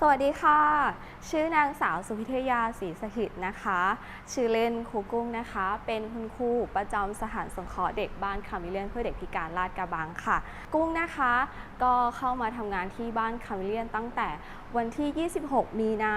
สวัสดีค่ะ ชื่อนางสาวสุพิทยาศรีสถิตนะคะ ชื่อเล่นครูกุ้งนะคะ เป็นคุณครูประจำสถานสงเคราะห์เด็กบ้านคามิเลียนเพื่อเด็กพิการลาดกระบังค่ะ กุ้งนะคะ ก็เข้ามาทำงานที่บ้านคามิเลียนตั้งแต่วันที่ 26 มีนา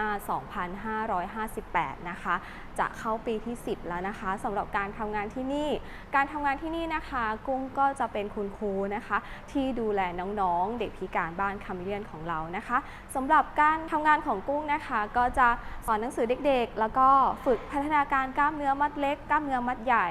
2558 นะคะ จะเข้าปีที่ 10 แล้วนะคะสำหรับการทำงานที่นี่ การทำงานที่นี่นะคะ กุ้งก็จะเป็นคุณครูนะคะ ที่ดูแลน้องๆ เด็กพิการบ้านคามิเลียนของเรานะคะสำหรับการการทำงานของกุ้งนะคะ ก็จะสอนหนังสือเด็กๆ แล้วก็ฝึกพัฒนาการกล้ามเนื้อมัดเล็ก กล้ามเนื้อมัดใหญ่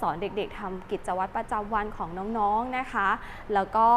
สอนเด็กๆทำกิจวัตรประจำวันของน้องๆนะคะ แล้วก็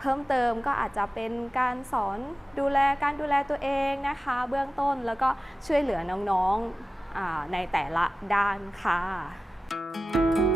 เพิ่มเติมก็อาจจะเป็นการสอนดูแลการดูแลตัวเองนะคะ เบื้องต้นแล้วก็ช่วยเหลือน้องๆในแต่ละด้านค่ะ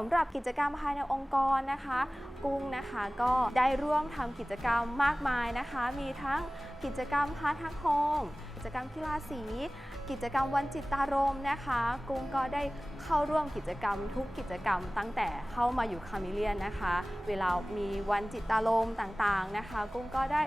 สำหรับกิจกรรมภายในองค์กรนะคะ กุ้งนะคะก็ได้ร่วมทำกิจกรรมมากมายนะคะ มีทั้งกิจกรรมพาร์ทักโฮมกิจกรรมกีฬาสี กิจกรรมวันจิตตารมณ์นะคะ กุ้งก็ได้เข้าร่วมกิจกรรมทุกกิจกรรมตั้งแต่เข้ามาอยู่คามิเลียนนะคะ เวลามีวันจิตตารมณ์ต่างๆนะคะ กุ้งก็ได้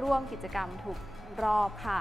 ร่วมกิจกรรมทุกรอบค่ะ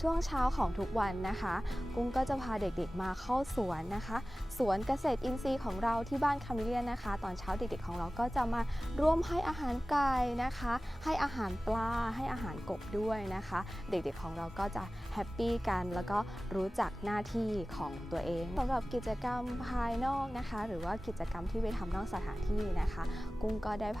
ช่วงเช้าของทุกวันนะคะ กุ้งก็จะพาเด็กๆมาเข้าสวนนะคะ สวนเกษตรอินทรีย์ของเราที่บ้านคามิเลียนนะคะ ตอนเช้าเด็กๆของเราก็จะมาร่วมให้อาหารไก่นะคะ ให้อาหารปลาให้อาหารกบด้วยนะคะ เด็กๆของเราก็จะแฮปปี้กันแล้วก็รู้จักหน้าที่ของตัวเองสำหรับกิจกรรมภายนอกนะคะ หรือว่ากิจกรรมที่ไปทำนอกสถานที่นะคะ กุ้งก็ได้พ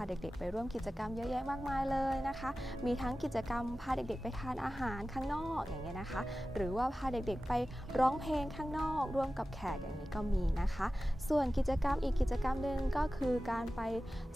าเด็กๆ ไปร่วมกิจกรรมเยอะแยะมากมายเลยนะคะ มีทั้งกิจกรรมพาเด็กๆ ไปทานอาหารข้างนอกอย่างเงี้ยนะคะ หรือว่าพาเด็กๆไปร้องเพลงข้างนอกร่วมกับแขกอย่างนี้ก็มีนะคะ ส่วนกิจกรรมอีกกิจกรรมหนึ่งก็คือการไป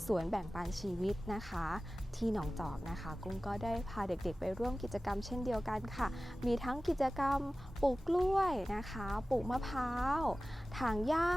สวนแบ่งปันชีวิตนะคะ ที่หนองจอกนะคะ กุ้งก็ได้พาเด็กๆ ไปร่วมกิจกรรมเช่นเดียวกันค่ะ มีทั้งกิจกรรมปลูกกล้วยนะคะปลูกมะพร้าวถางหญ้า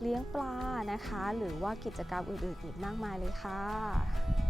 เลี้ยงปลานะคะ หรือว่ากิจกรรมอื่นๆอีกมากมายเลยค่ะ